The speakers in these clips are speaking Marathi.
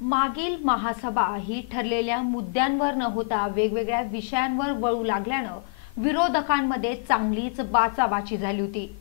मागील महासभा ही ठरलेल्या मुद्द्यांवर न होता वेगवेगळ्या विषयांवर वळू लागल्यानं विरोधकांमध्ये चांगलीच बाचाबाची झाली होती.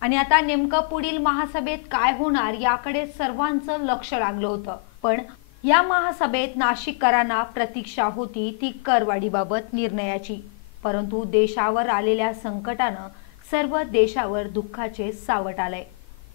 आणि आता नेमकं पुढील महासभेत काय होणार याकडे सर्वांचं लक्ष लागलं होतं. पण या महासभेत नाशिककरांना प्रतीक्षा होती ती करवाढीबाबत निर्णयाची. परंतु देशावर आलेल्या संकटानं सर्व देशावर दुःखाचे सावट आलंय.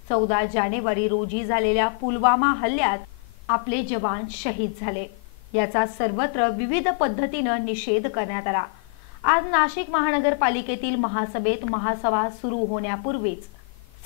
चौदा जानेवारी रोजी झालेल्या पुलवामा हल्ल्यात आपले जवान शहीद झाले. याचा सर्वत्र विविध पद्धतीनं निषेध करण्यात आला. आज नाशिक महानगरपालिकेतील महासभेत महासभा सुरू होण्यापूर्वीच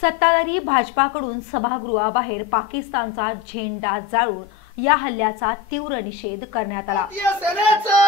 सत्ताधारी भाजपाकडून सभागृहाबाहेर पाकिस्तानचा झेंडा जाळून या हल्ल्याचा तीव्र निषेध करण्यात आला. सेनेचा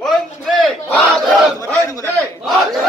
वंदे वंदे वंदे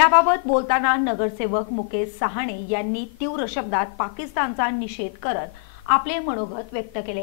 याबाबत बोलताना नगरसेवक मुकेश सहाणे यांनी तीव्र शब्दात पाकिस्तानचा निषेध करत आपले मनोगत व्यक्त केले.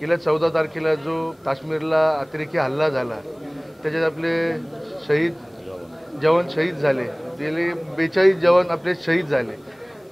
गेल्या चौदा तारखेला जो काश्मीरला अतिरेकी हल्ला झाला त्याच्यात आपले शहीद जवान शहीद झाले गेले बेचाळीस जवान आपले शहीद झाले.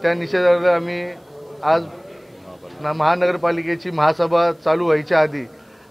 त्या निषेधार्थ आम्ही आज महानगरपालिकेची महासभा चालू व्हायच्या आधी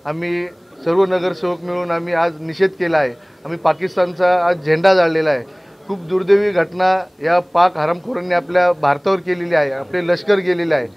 आम्ही सर्व नगरसेवक मिळून आम्ही आज निषेध केला आहे. आम्ही पाकिस्तानचा आज झेंडा जाळलेला आहे. खूप दुर्दैवी घटना या पाक हरामखोरांनी आपल्या भारतावर केलेली आहे आपले लष्कर गेलेले आहे.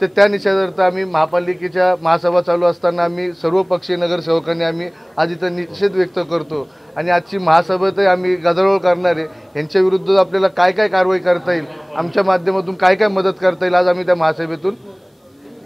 तर त्या निषेधार्थ आम्ही महापालिकेच्या महासभा चालू असताना आम्ही सर्व पक्षीय नगरसेवकांनी आम्ही आज इथं निषेध व्यक्त करतो. आणि आजची महासभेतही आम्ही गदारोळ करणारे यांच्या विरुद्ध आपल्याला काय काय कारवाई करता येईल आमच्या माध्यमातून काय काय मदत करता येईल आज आम्ही त्या महासभेतून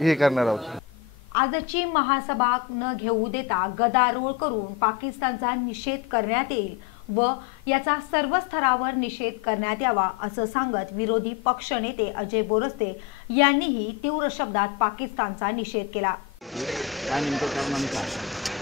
हे करणार आहोत. आजची महासभा न घेऊ देता गदारोळ करून पाकिस्तानचा निषेध करण्यात येईल व याचा सर्व स्तरावर निषेध करण्यात यावा असं सांगत विरोधी पक्षनेते अजय बोरस्ते यांनीही तीव्र शब्दात पाकिस्तानचा निषेध केला.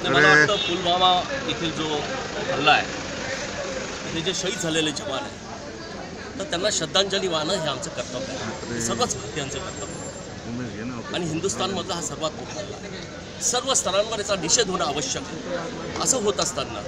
तर मला वाटतं पुलवामा येथील जो हल्ला आहे जे शहीद झालेले जवान आहेत तर त्यांना श्रद्धांजली वाहणं हे आमचं कर्तव्य आहे. सर्वच भारतीयांचं कर्तव्य आहे. आणि हिंदुस्थानमधला हा सर्वात मोठा हल्ला आहे. सर्व स्तरांवर याचा निषेध होणं आवश्यक आहे. असं होत असताना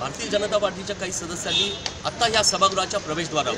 भारतीय जनता पार्टीच्या काही सदस्यांनी आत्ता या सभागृहाच्या प्रवेशद्वारावर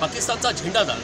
पाकिस्तानचा झेंडा जाळ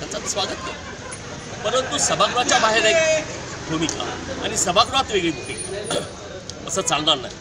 त्याचं स्वागत केलं. परंतु सभागृहाच्या बाहेर एक भूमिका आणि सभागृहात वेगळी भूमिका. असं चालणार नाही.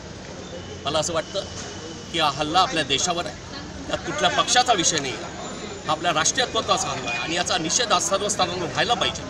मला असं वाटतं की हा हल्ला आपल्या देशावर आहे. त्यात कुठल्या पक्षाचा विषय नाही. आहे हा आपल्या राष्ट्रीयत्वाचा हल्ला आहे आणि याचा निषेध आज सर्व स्तरांवर व्हायला पाहिजे.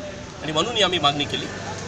आणि म्हणून आम्ही मागणी केली.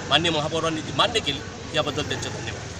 मान्य महापौरांनी ती मान्य केली याबद्दल त्यांचे धन्यवाद.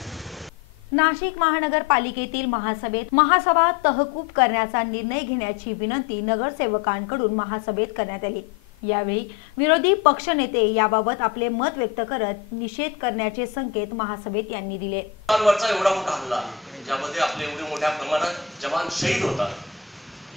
नाशिक महानगरपालिकेतील महासभेत महासभा तहकूब करण्याचा निर्णय घेण्याची विनंती नगरसेवकांकडून महासभेत करण्यात आली. यावेळी विरोधी पक्षनेते याबाबत आपले मत व्यक्त करत निषेध करण्याचे संकेत महासभेत यांनी दिले. एवढा मोठा हल्ला ज्यामध्ये आपले एवढे मोठ्या प्रमाणात जवान शहीद होतात.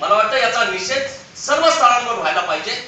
मला वाटतं याचा निषेध सर्व स्तरांवर व्हायला पाहिजे.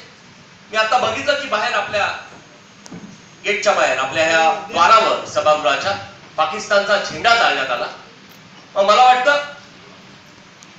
मी आता बघितलं की बाहेर आपल्या गेटच्या बाहेर आपल्या ह्या द्वारावर सभागृहाच्या पाकिस्तानचा झेंडा जाळण्यात आला. मग मला वाटतं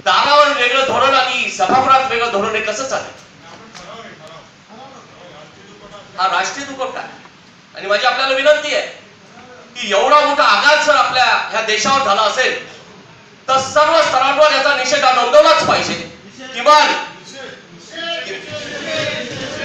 दारावर वेगळं धोरण आणि सभागृहात वेगळं धोरण हे कसं चालेल? हा राष्ट्रीय दुर्घटना काय आणि माझी आपल्याला विनंती आहे की एवढा मोठा आघात जर आपल्या ह्या देशावर झाला असेल तर सर्व स्तरांवर याचा निषेध हा नोंदवलाच पाहिजे. किमान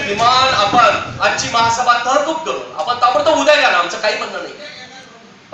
किमान आपण आजची महासभा तहकूब करू आपण ताबडतोब उद्या घ्या आमचं काही म्हणणं नाही.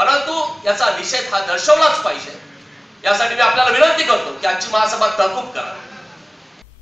परंतु याचा निषेध हा दर्शवलाच पाहिजे. यासाठी मी आपल्याला विनंती करतो की आजची महासभा तहकूब करा.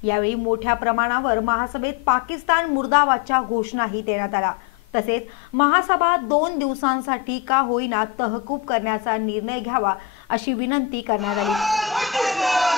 यावेळी मोठ्या प्रमाणावर महासभेत पाकिस्तान मुर्दाबादच्या घोषणाही देण्यात आल्या तसेच महासभा दोन दिवसांसाठी का होईना तहकूब करण्याचा निर्णय घ्यावा अशी विनंती करण्यात आली.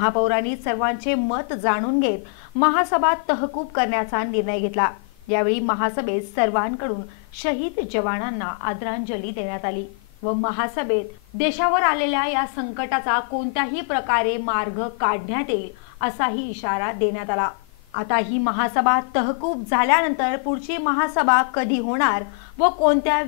महापौरांनी सर्वांचे मत जाणून घेत महासभा तहकूब करण्याचा निर्णय घेतला. यावेळी महासभेत सर्वांकडून शहीद जवानांना आदरांजली देण्यात आली व महासभेत देशावर आलेल्या या संकटाचा कोणत्याही प्रकारे मार्ग काढण्यात येईल असाही इशारा देण्यात आला. आता ही महासभा तहकूब झाल्यानंतर पुढची महासभा कधी होणार व कोणत्या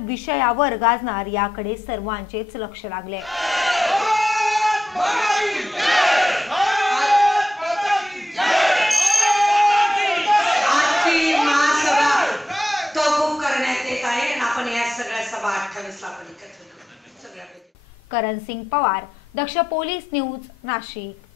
विषयावर गाजणार याकडे सर्वांचेच लक्ष लागले आजची महासभा तहकूब करण्यात येत आहे आणि आपण या सगळ्या सभा आपण एकत्र करण सिंग पवार दक्ष पोलीस न्यूज नाशिक.